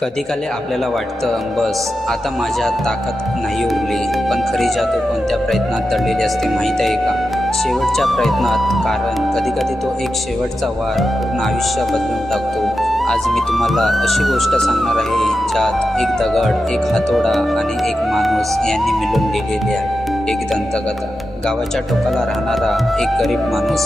कधी काले आपल्याला वाटतं बस आता माझ्या ताकद नाही उरली पण खरी जादू कोणत्या प्रयत्नात दडलेली असते माहीत आहे का? शेवटच्या प्रयत्नात कारण कधीकधी तो एक शेवटचा वार पूर्ण आयुष्य बदलून टाकतो. आज मी तुम्हाला अशी गोष्ट सांगणार आहे ज्यात एक दगड एक हातोडा आणि एक माणूस यांनी मिळून लिहिलेली आहे. एक दंतकथा. गावाच्या टोकाला राहणारा एक गरीब माणूस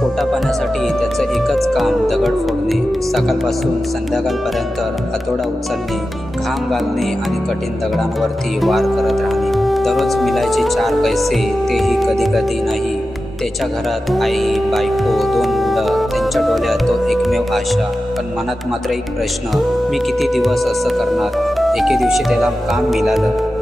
पोटा पाण्यासाठी त्याचं एकच काम दगड फोडणे सकाळपासून संध्याकाळपर्यंत हातोडा उचलणे घाम घालणे आणि कठीण दगडांवरती वार करत राहणे. दररोज मिलायचे चार पैसे तेही कधी कधी नाही. त्याच्या घरात आई बायको दोन मुलं त्यांच्या डोळ्यात तो एकमेव आशा. पण मनात मात्र एक प्रश्न मी किती दिवस असं करणार? एके दिवशी त्याला काम मिळालं.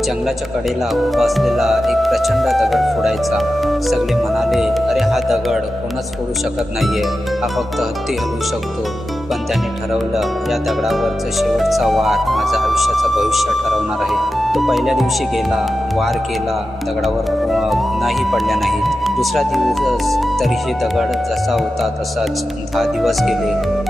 जंगलाच्या कडेला उभा असलेला एक प्रचंड दगड फोडायचा. सगळे म्हणाले अरे हा दगड कोणच फोडू शकत नाहीये. हा फक्त हत्ती हलवू शकतो. पण त्याने ठरवलं या दगडावरचं शेवटचा वार माझं आयुष्याचं भविष्य ठरवणार आहे. तो पहिल्या दिवशी गेला वार केला दगडावर पु- पुन्हाही पडल्या नाहीत. दुसरा दिवस तरीही दगड जसा होता तसाच दहा दिवस गेले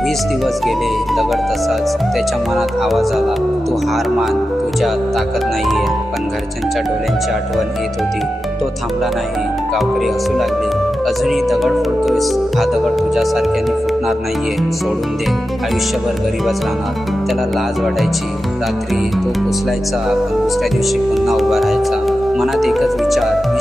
वीस दिवस गेले दगड तसाच. त्याच्या मनात आवाज आला तू हार मान तुझ्या ताकद नाहीये. पण घरच्यांच्या डोळ्यांची आठवण येत होती. तो थांबला नाही गावकरी हसू लागले. अजूनही दगड फुटतोयस हा दगड तुझ्यासारख्याने फुटणार नाहीये. सोडून दे. आयुष्यभर गरीबच राहणार. त्याला लाज वाटायची. रात्री तो पुसलायचा. पण दुसऱ्या दिवशी पुन्हा उभा राहायचा. मनात एकच विचार मी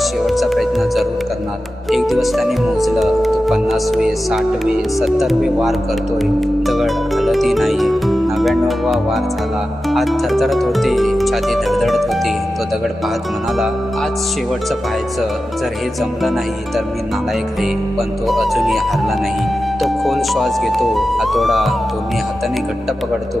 शेवटचा प्रयत्न जरूर करणार. एक दिवस त्याने मोजलं. तो पन्नासवे साठवे सत्तरवे वार करतोय. दगड हलतही नाही नव्याण्णववा वार झाला. आज थरथरत होते छाती धडधडत होती. तो दगड पाहत म्हणाला आज शेवटचं पाहायचं. जर हे जमलं नाही तर मी नालायक रे. पण तो अजूनही हरला नाही. तो खोल श्वास घेतो हातोडा. दोन्ही हाताने घट्ट पकडतो.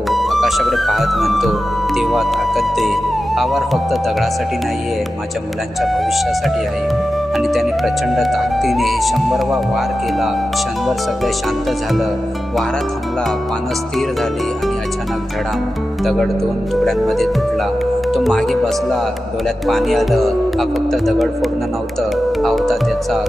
आकाशाकडे पाहत म्हणतो तेव्हा ताकद दे. हा वार फक्त दगडासाठी नाही आहे माझ्या मुलांच्या भविष्यासाठी आहे. आणि त्याने प्रचंड ताकदीने शंभरवा वार केला. क्षणभर सगळं शांत झालं. वारा थांबला पानं स्थिर झाली आणि अचानक धडा दगड दोन तुकड्यांमध्ये तुटला. तो मागे बसला डोळ्यात पाणी आलं. हा फक्त दगड फोडणं नव्हतं. हा होता त्याचा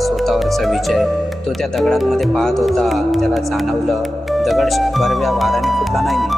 स्वतःवरचा विजय. तो त्या दगडांमध्ये पाहत होता. त्याला जाणवलं दगड बरव्या वाराने फुटला नाही.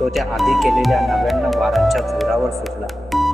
तो त्या आधी केलेल्या नव्याण्णव वारांच्या जोरावर फुटला.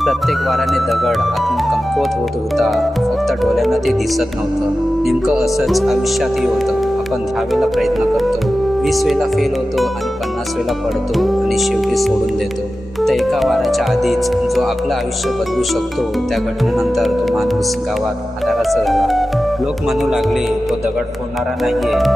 प्रत्येक वाराने दगड आतून कमकुवत होत होता. फक्त डोळ्यांना ते दिसत नव्हतं. नेमकं असंच आयुष्यातही होतं. आपण दहा प्रयत्न करतो. वीस वेळेला फेल होतो आणि पन्नास वेळेला पडतो आणि शेवटी सोडून देतो. तर एका वाराच्या आधीच जो आपलं आयुष्य बदलू शकतो त्या घटनेनंतर तो माणूस गावात आधाराचा झाला. लोक म्हणू लागले तो दगड फोडणारा आहे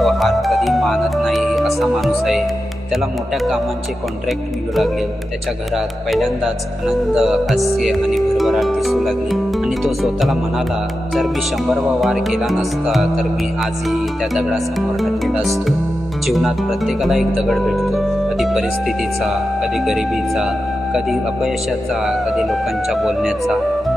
तो हात कधी मानत नाही असा माणूस आहे. त्याला मोठ्या कामांचे कॉन्ट्रॅक्ट मिळू लागले. त्याच्या घरात पहिल्यांदाच आनंद हास्य आणि भरभराट दिसू लागली. आणि तो स्वतःला म्हणाला जर मी शंभरवा वार केला नसता तर मी आजही त्या दगडासमोर ठरलेला असतो. जीवनात प्रत्येकाला एक दगड भेटतो. कधी परिस्थितीचा कधी गरिबीचा कधी अपयशाचा कधी लोकांच्या बोलण्याचा.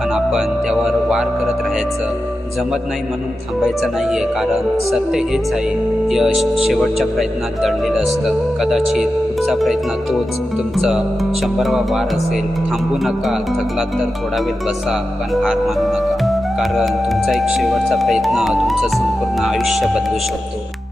पण आपण त्यावर वार करत राहायचं जमत नाही म्हणून थांबायचं नाही आहे कारण सत्य हेच आहे. यश शेवटच्या प्रयत्नात दडलेलं असतं. कदाचित पुढचा प्रयत्न तोच तुमचा. शंभरवा वार असेल. थांबू नका. थकलात तर थोडा वेळ बसा पण हार मानू नका. कारण तुमचा एक शेवटचा प्रयत्न तुमचं संपूर्ण आयुष्य बदलू शकतो.